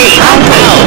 Hey, I'm out.